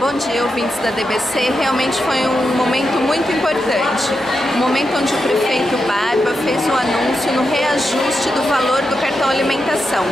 Bom dia, ouvintes da DBC. Realmente foi um momento muito importante. Um momento onde o prefeito Barba fez o anúncio no reajuste do valor do cartão alimentação.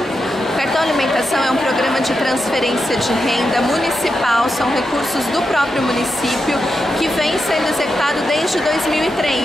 O cartão alimentação é um programa de transferência de renda municipal, são recursos do próprio município que vem sendo executado desde 2003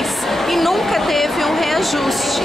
e nunca teve um reajuste.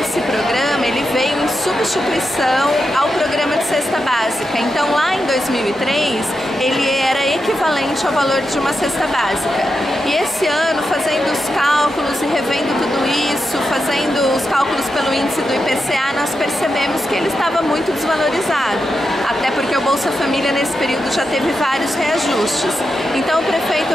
Esse programa ele veio substituição ao programa de cesta básica. Então lá em 2003 ele era equivalente ao valor de uma cesta básica. E esse ano, fazendo os cálculos e revendo tudo isso, fazendo os cálculos pelo índice do IPCA, nós percebemos que ele estava muito desvalorizado, até porque o Bolsa Família nesse período já teve vários reajustes. Então o prefeito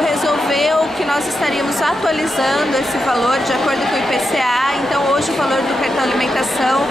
resolveu que nós estaríamos atualizando esse valor de acordo com o IPCA, então hoje o valor do cartão alimentação de 70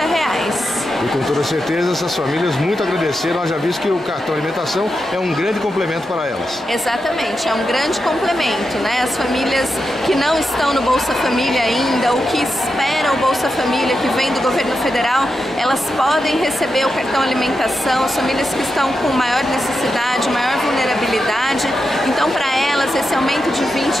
reais. E com toda certeza essas famílias muito agradeceram, já visto que o cartão alimentação é um grande complemento para elas. Exatamente, é um grande complemento, né? As famílias que não estão no Bolsa Família ainda, ou que esperam o Bolsa Família que vem do governo federal, elas podem receber o cartão alimentação, as famílias que estão com maior necessidade, maior vulnerabilidade. Então, para elas, esse aumento de 20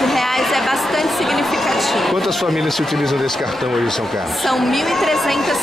reais é bastante. Quantas famílias se utilizam desse cartão hoje em São Carlos? São 1.300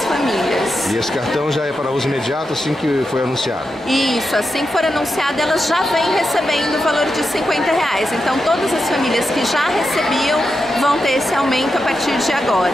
famílias. E esse cartão já é para uso imediato assim que foi anunciado? Isso, assim que for anunciado, elas já vêm recebendo o valor de 50 reais. Então, todas as famílias que já recebiam vão ter esse aumento a partir de agora.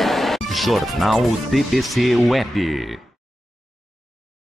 Jornal DBC Web.